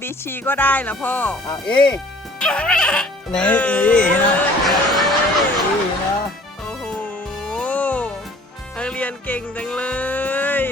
B C ก็ได้เหรอพ่ออะเอไหนเอนะเอนะโอ้โหนักเรียนเก่งจังเลย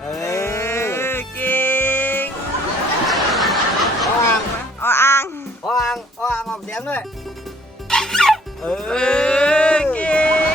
เอเอออเก่งออ่างอ๋ออ่างออ่างออ่างออกเสียงด้วยเอเอออเก่ง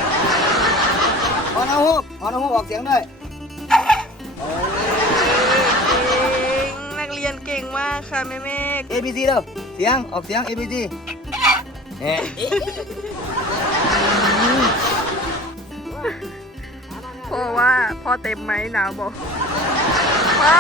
พอนะฮูกพอนะฮูกออกเสียงด้วยเอเอออ มากค่ะแม่แม่ A B C เด้อเสียงออกเสียง A B C เนี่ยพ่อว่าพ่อเต็มไหมหนาวบอกพ่อ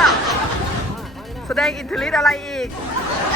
แสดงอิทธิฤทธิ์อะไรอีก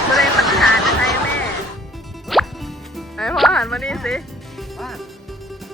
แสดงปฏิหารย์อะไรแม่ไหนพ่อหันมานี่สิมา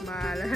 มาแล้ว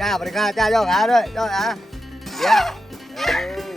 จ้าบริการจ้าย่อขาด้วยย่อขาเสียงเออ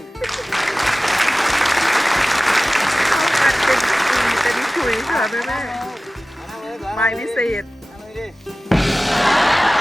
เข้ากันเป็นอืมเป็นฉุยค่ะแม่แม่เอานั่งเลยก่อนไม้วิเศษนั่งเลยดิ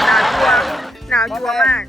หนาวจัวหนาวจัวมาก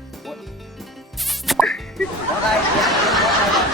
ขอใครเสียงเสียงขอใครก่อน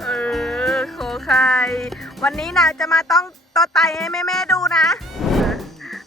เออโคไควันนี้นาวจะมาต้องต่อไตให้แม่แม่ๆดูนะ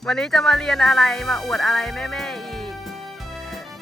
วันนี้จะมาเรียนอะไรมาอวดอะไรแม่แม่ๆอีก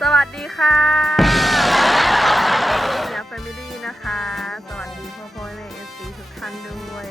สวัสดีค่ะยาแฟมิลี่นะคะ สวัสดีพ่อพ่อแม่เอฟซีทุกท่านด้วย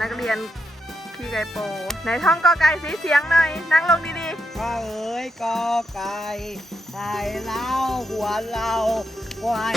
นักเรียนขี้ไก่โปในท่องกอไก่สีเสียงหน่อย นั่งลงดีข้าเอ๋ยกอไก่ไข่เล้าหัวเราควาย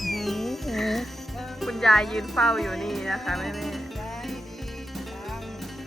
ๆคุณยายยืนเฝ้าอยู่นี่นะคะแม่แม่ใจดี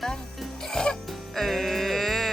จังๆเออ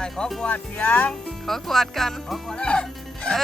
ขอไก่ขอขวดเสียง ขอขวดกัน ขอขวดนะเอ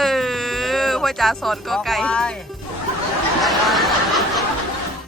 อพ่อจ๋าสอนกอไก่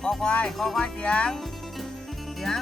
ขอควาย ขอควายเสียง เสียง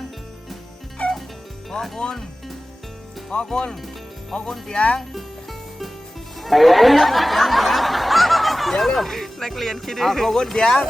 ขอคุณ ขอคุณ ขอคุณเสียงเสียงเสียงเร็วนักเรียนคิดดื้เอาขอคุณเสียง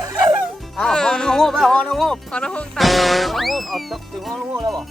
เอาฮอนฮูบไปฮอนฮูบพอน้องพงตามเราฮอนฮูบเอาตกถึงฮอนฮูบแล้วบ่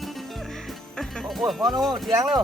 โอ้ยฮอนฮูบเสียงเร็ว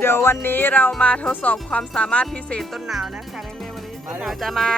เดี๋ยววันนี้เรามาทดสอบความสามารถพิเศษต้นหนาวนะคะแม่ๆวันนี้ต้นหนาวจะมา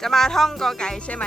จะมาท่องกอไก่ใช่ไหม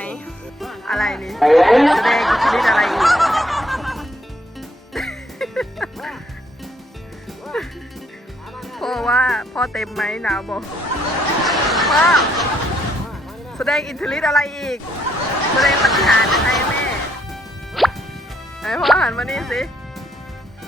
อะไรนี่แสดงอิทธิฤทธิ์อะไรอีกพ่อว่าพ่อเต็มไหมหนาวบอกพ่อแสดงอิทธิฤทธิ์อะไรอีก แสดงปฏิหารย์อะไรแม่ไหนพ่อหันมานี่สิ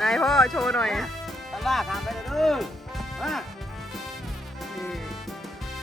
ไหนพ่อโชว์หน่อยตลาดทำไปเลยเด้อมานี่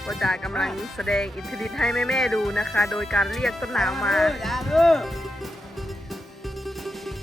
พ่อจ๋ากำลังแสดงอิทธิฤทธิ์ให้แม่ๆดูนะคะ โดยการเรียกต้นหนาวมา อย่าเด้อ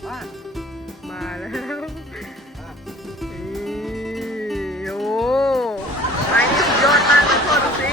มามาแล้วมานี่โอ้ไม้นี่สุดยอดมากเลยพ่อดูสิ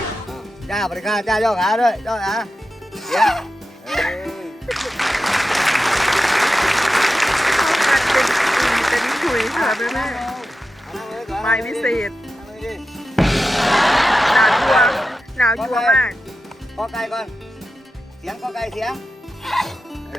จ้าบริการจ้าย่อขาด้วยย่อขาเสียง ค่ะแม่แม่เอานั่งเลยก่อนไม้วิเศษนั่งเลยดิหนาวจัวหนาวจัวมากขอไก่ก่อน เสียงขอไก่เสียง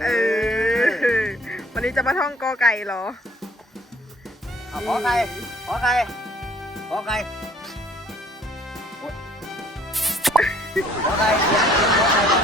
เออ วันนี้จะมาท่องกอไก่เหรอเอาขอไก่ขอไก่ขอไก่โอ๊ยขอไก่เสียงเสียงขอไก่ก่อน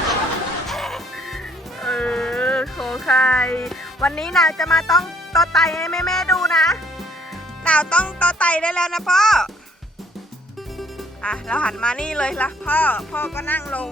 เออโคไควันนี้หนาวจะมาต้องต่อไตให้แม่แม่ๆดูนะห นาวต้องต่อไตได้แล้วนะพ่อ อะ เราหันมานี่เลยละพ่อ พ่อก็นั่งลง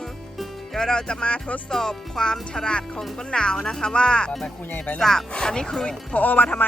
เดี๋ยวเราจะมาทดสอบความฉลาดของต้นหนาวนะคะว่าไปไปคู่ใหญ่ไปเลยจะอันนี้คือพอมาทำไม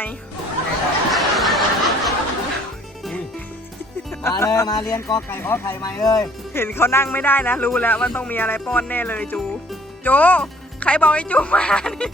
มาเลยมาเรียนกอไก่ขอไข่ใหม่เลยเห็นเขานั่งไม่ได้นะ รู้แล้วว่าต้องมีอะไรป้อนแน่เลยจูโจใครบอกให้จูมาเนี่ย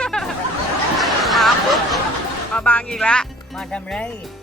มาปุ๊บมาบังอีกแล้ว มาทำไร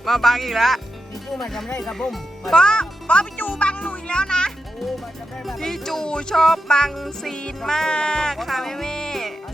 มาบังอีกแล้วพี่จูมาทำไรครับผมมาป๊อป๊อพี่จูบังหนูอีกแล้วนะ โอ้มาทำไรมาพี่จูชอบบังซีนมากค่ะแม่แม่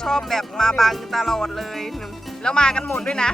ชอบแบบมาบังตลอดเลยหนึ่งแล้วมากันหมดด้วยนะ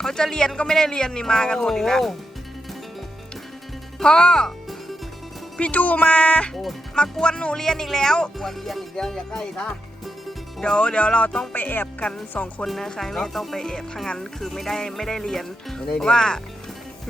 เขาจะเรียนก็ไม่ได้เรียนนี่มากันหมดอีกแล้วพ่อพี่จูมาโอ้ยมากวนหนูเรียนอีกแล้วควรเรียนอีกเดียวอย่าใกล้ท่าเดี๋ยวเดี๋ยวเราต้องไปแอบกันสองคนนะคะ ไม่ต้องไปแอบทางนั้นคือไม่ได้ไม่ได้เรียนไม่ได้เพเรียนราะว่า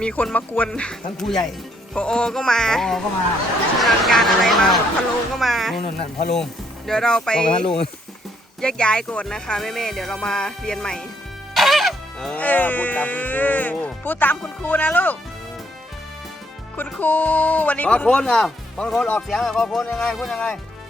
มีคนมากวนทั้งครูใหญ่พอก็มาพอก็มางานการอะไรมาพะโลก็มา นู่นนั่นนั่นพ่อลุงเดี๋ยวเราไปพ่อพระลุงแยกย้ายก่อนนะคะแม่ๆเดี๋ยวเรามาเรียนใหม่ เออพูดตามคุณครูพูดตามคุณครูนะลูก คุณครูวันนี้ขอคุณคนอะขอคนออกเสียงอะขอคนยังไงพูดยังไง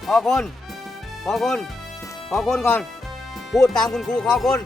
ขอคนขอคน ขอคนก่อน พูดตามคุณครูขอคน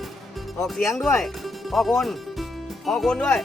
ออกเสียงด้วย ขอคน ขอคนด้วย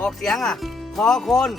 ออกเสียงอะ ขอคน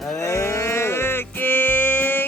เอเอออเก่ง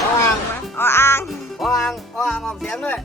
ขออ่างอ๋ออ่างขออ่างขออ่างออกเสียงด้วย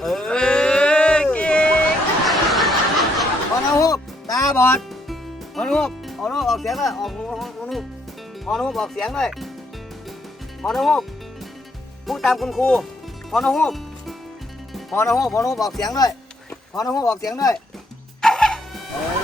เอเออเก่งขอนาฮูบตาบอดขอนาฮูบขอนาฮูบออกเสียงด้วยออกขอนาฮูบขอนาฮูบออกเสียงด้วยขอนาฮูบ พูดตามคุณครูขอนาฮูบขอนาฮูบขอนาฮูบออกเสียงด้วยขอนาฮูบออกเสียงด้วยเออ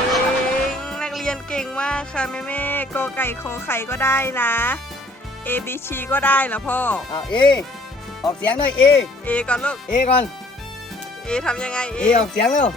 เก่งนักเรียนเก่งมากค่ะแม่แม่ๆกอไก่ขอไข่ก็ได้นะ A B C ก็ได้เหรอพ่อเอาเอออกเสียงด้วยเอ A ก่อนลูกเอก่อน A ทำยังไงเอ A ออกเสียงเร็ว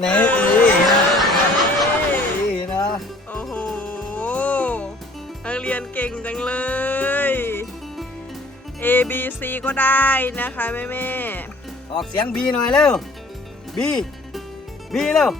เนยเอ ยนเก่งจังเลย A B C ก็ได้นะคะแม่แม่ออกเสียงบีหน่อยเร็วบีบีเร็ว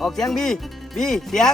ออกเสียงบีบีเสียง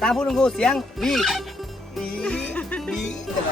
ตามพูดคุณครูเสียงบีบีบีอะไร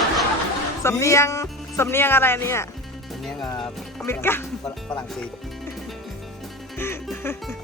ๆสำเนียงสำเนียงอะไรเนี่ยสำเนียงอะอเมริกันฝรั่งฝรั่งเศส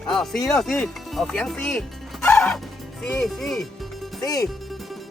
อ้าวซีแล้วซีออกเสียงซีซีซีซี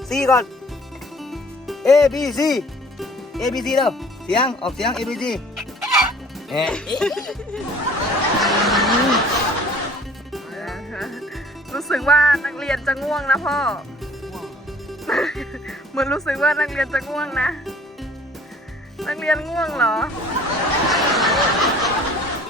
ซีก่อน A B C A B C เร็วเสียงออกเสียง A B C เอ๊ะรู้สึกว่านักเรียนจะง่วงนะพ่อ เหมือนรู้สึกว่านักเรียนจะง่วงนะ นักเรียนง่วงเหรอ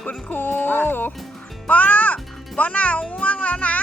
คุณครูป้าป้าหนาวง่วงแล้วนะ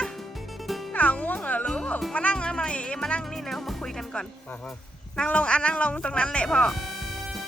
หนาวง่วงเหรอลูก มานั่งนะมาเอ๋มานั่งนี่เร็วมาคุยกันก่อน มามานั่งลงอะนั่งลงตรงนั้นแหละพ่อ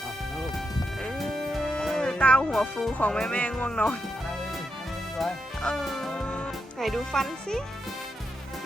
เอานั่งลงเออตาหัวฟูของแม่แม่ง่วงนอนนั่งเลยดินั่งเลยเออไหนดูฟันสิ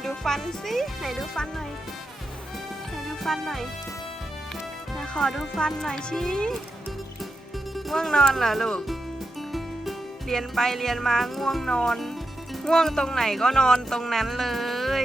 ดูฟันสิไหนดูฟันหน่อยไหนดูฟันหน่อยไหนขอดูฟันหน่อยชิง่วงนอนเหรอลูก เรียนไปเรียนมาง่วงนอน ง่วงตรงไหนก็นอนตรงนั้นเลย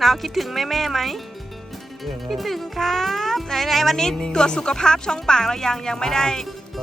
นาวคิดถึงแม่แม่ๆไหม คิดถึงครับ ไหนไหนวันนี้ตรวจสุขภาพช่องปากเรายังยังไม่ได้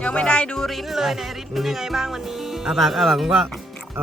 ยังไม่ได้ดูริ้นเลยไหนริ้นเป็นยังไงบ้างวันนี้อาปากอาปากกว้าง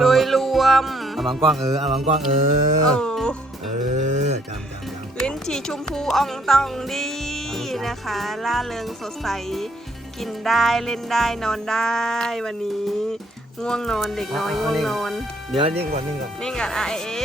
โดยรวมอาปากกว้างเอออาปากกว้างเอโอ้อเออจำจำจำลิ้นจี่ชมพูอ่องตองดีนะคะ ล่าเริงสดใส กินได้เล่นได้นอนได้วันนี้ ง่วงนอนเด็กน้อยง่วงนอน เดี๋ยวนิ่งก่อนนิ่งก่อนนี่กันอะเอ๋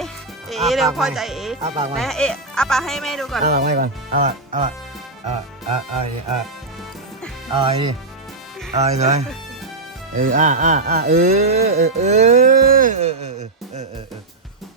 เอ๋อะเดี๋ยวปากพ่อไว้ใจเอ๋อาปากไหมานเอ๋อาปากให้แม่ดูก่อนอาปากไว้ก่อนอาปากอาปากอาอาอาอาอาอาดิอาดิเลยเอออาอาอาเออเออเออเออเออเออเออ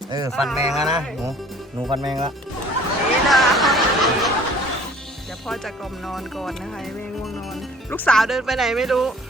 เออฟันแมงแล้วนะหนูหนูฟันแมงแล้วเอ๋นะพ่อเอ๋เดี๋ยวพ่อจะกล่อมนอนก่อนนะคะให้แม่ง่วงนอน ลูกสาวเดินไปไหนไม่รู้ลูก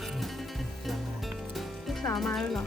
สาวมาแล้วเหรอ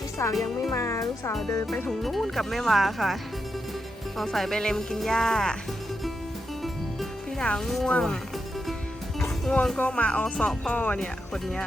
ลูกสาวยังไม่มาลูกสาวเดินไปถึงนู่นกับแม่วาค่ะสงสัยไปเล็มกินหญ้า พี่ดาวง่วง ง่วงก็มาเอาเสาะพ่อเนี่ยคนเนี้ย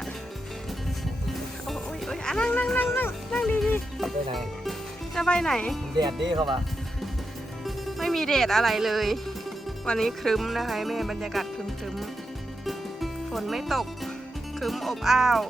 โอ้ยโอ้ยอะนั่งนั่งนั่งนั่งนั่งดีดีไปไหนๆจะไปไหนแดดดีเข้ามาไม่มีเดทอะไรเลย วันนี้ครึ้มนะคะแม่บรรยากาศครึ้มครึ้มๆฝนไม่ตกครึ้มอบอ้าว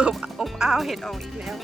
อบอบอ้าวเห็ดออกอีกแล้ว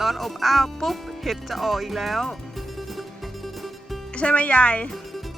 ร้อนอบอ้าวปุ๊บเห็ดจะออกอีกแล้ว ใช่ไหมยาย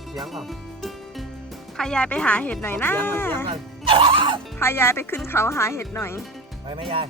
เสียงก่อนพายายไปหาเห็ดหน่อยนะเสียงก่อนเสียงก่อนพายายไปขึ้นเขาหาเห็ดหน่อย ไปไหมยาย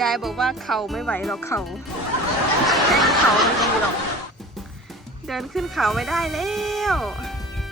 ยายบอกว่าเขาไม่ไหวหรอกเขาแข้งเขาไม่ดีหรอก เดินขึ้นเขาไม่ได้แล้ว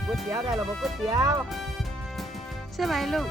ก๋วยเตี๋ยวได้หรอบอกก๋วยเตี๋ยวใช่ไหมลูก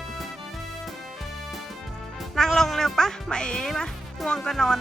นั่งลงเร็วปะมาเอ๋มาง่วงก็นอน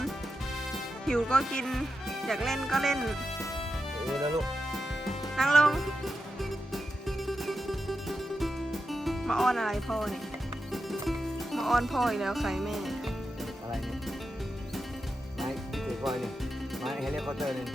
หิวก็กิน อยากเล่นก็เล่นเออแล้วลูก นั่งลง มาอ้อนอะไรพ่อเนี่ย มาอ้อนพ่ออีกแล้วใครแม่ อะไรเนี่ยไม้ที่ถือคอยเนี่ยไม้เฮลิคอปเตอร์เนี่ย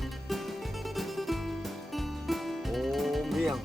โอมเพียง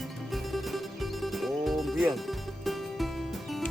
โอมเพียง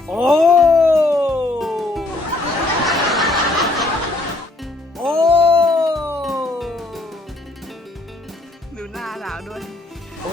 โอ้โอ้ดูหน้าหนาวด้วยโอ้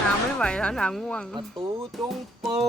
หนาวไม่ไหวแล้วหนาวง่วงประตูจงเปิ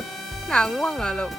ดหนาวง่วงเหรอลูก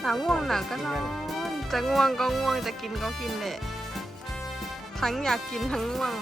หนาวง่วงหนาวก็นอนจะง่วงก็ง่วงจะกินก็กินแหละทั้งอยากกินทั้งง่วง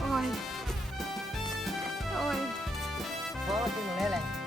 โอ้ยโอ้ย เพรา